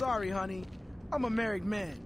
sorry, honey. I'm a married man.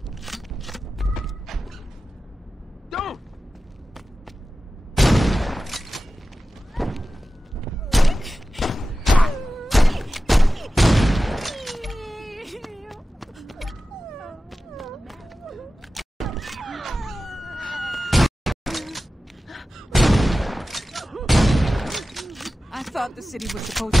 city was supposed to.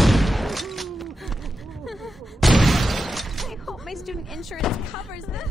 I hope my student insurance covers this.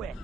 quit.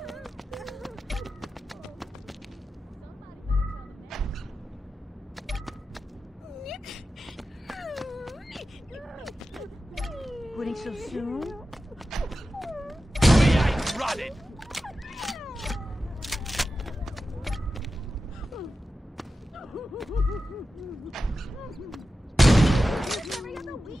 Every other week.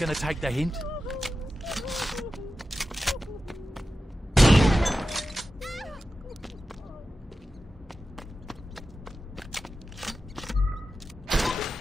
gonna take the hint.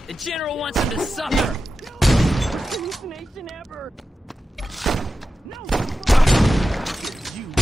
The general wants him to suffer. Ever. No. You.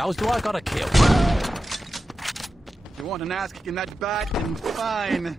yourselves. Do I gotta kill? You want an ass kicking that bad, then fine.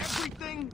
Everything.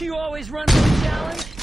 You always run for the challenge?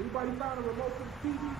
Anybody found a remote for the TV?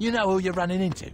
You know who you're running into?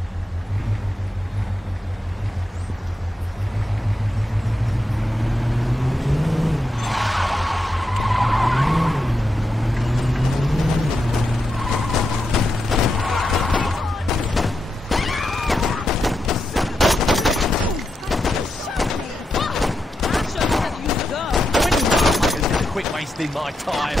Time.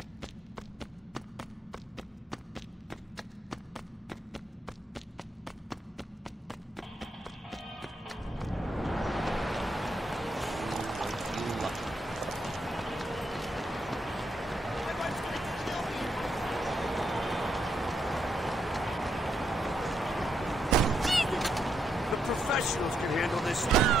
Professionals can handle this.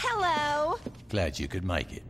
Hello! Glad you could make it.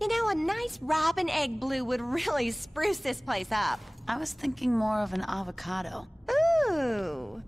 You know, a nice robin egg blue would really spruce this place up. I was thinking more of an avocado. Ooh.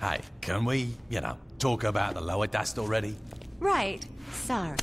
Hey, can we, you know, talk about the Loa Dust already? Right. Sorry.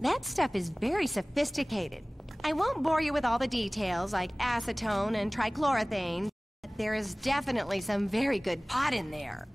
That stuff is very sophisticated. I won't bore you with all the details like acetone and trichloroethane, but there is definitely some very good pot in there.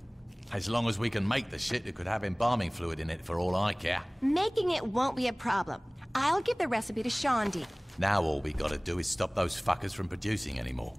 As long as we can make the shit that could have embalming fluid in it for all I care. Making it won't be a problem. I'll give the recipe to Shaundi. Now all we gotta do is stop those fuckers from producing anymore.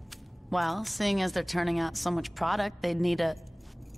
Well, seeing as they're turning out so much product, they'd need a...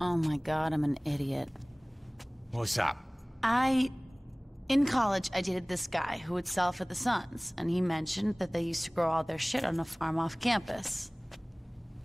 Oh my god, I'm an idiot. What's up? I... In college, I dated this guy who would sell for the Sons, and he mentioned that they used to grow all their shit on a farm off campus.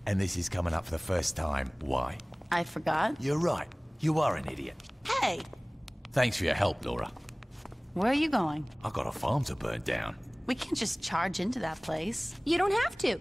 And this is coming up for the first time. Why? I forgot. You're right. You are an idiot. Hey! Thanks for your help, Laura. Where are you going? I've got a farm to burn down. We can't just charge into that place. You don't have to.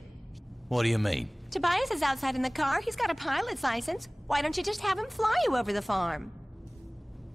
What do you mean? Tobias is outside in the car. He's got a pilot's license. Why don't you just have him fly you over the farm?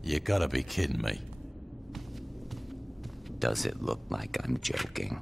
You gotta be kidding me. Does it look like I'm joking?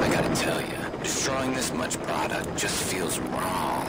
I gotta tell you, destroying this much product just feels wrong.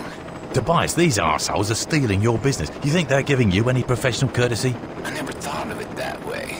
Tobias, these arseholes are stealing your business. You think they're giving you any professional courtesy? I never thought of it that way.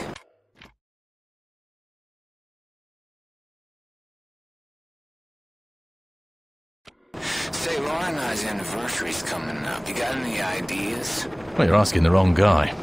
Say, Laura and I's anniversary's coming up. You got any ideas? Well, you're asking the wrong guy.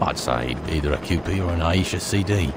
I'd say either a QP or an Aisha CD.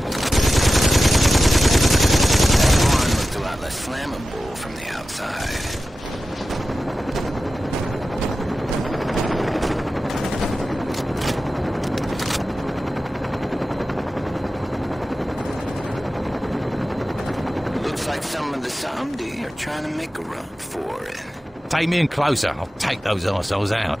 Like some of the Samedi are trying to make a run for it. Take me in closer. I'll take those arseholes out.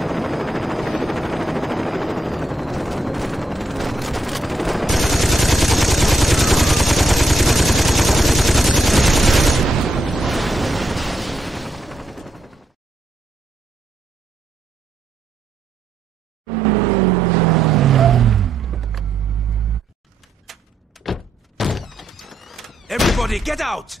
Everybody, get out!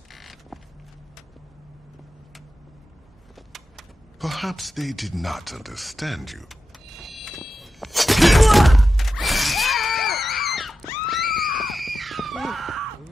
Perhaps they did not understand you.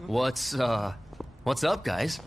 What's, uh, what's up, guys?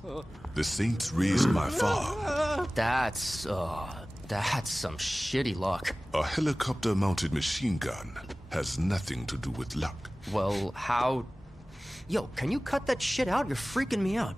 The Saints razed my farm. That's, uh, that's some shitty luck. A helicopter mounted machine gun has nothing to do with luck. Well, how... Yo, can you cut that shit out? You're freaking me out.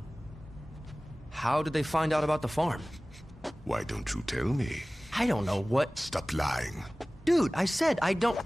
How did they find out about the farm? Why don't you tell me? I don't know what... Stop lying. Dude, I said I don't...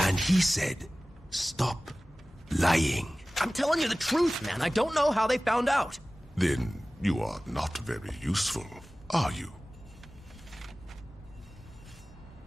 And he said, stop lying. I'm telling you the truth, man. I don't know how they found out. Then you are not very useful, are you?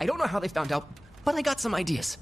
I don't know how they found out, but I got some ideas.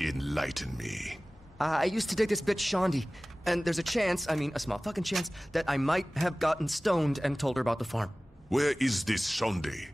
Enlighten me. Uh, I used to date this bitch Shaundi, and there's a chance, I mean a small fucking chance, that I might have gotten stoned and told her about the farm. Where is this Shaundi?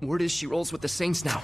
Word is she rolls with the Saints now.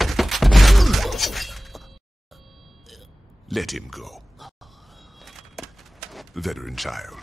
Let him go. Veteran child,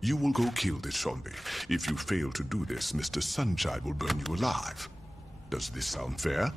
you will go kill this Shaundi. If you fail to do this, Mr. Sunshine will burn you alive. Does this sound fair?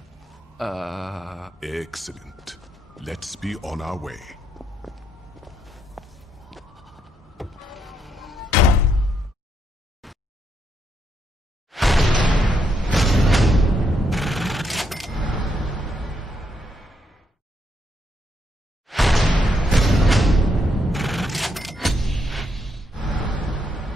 Uh... Excellent. Let's be on our way.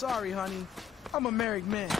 Sorry, honey. I'm a married man.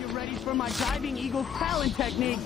You're ready for my diving eagle Fallon technique.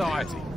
society.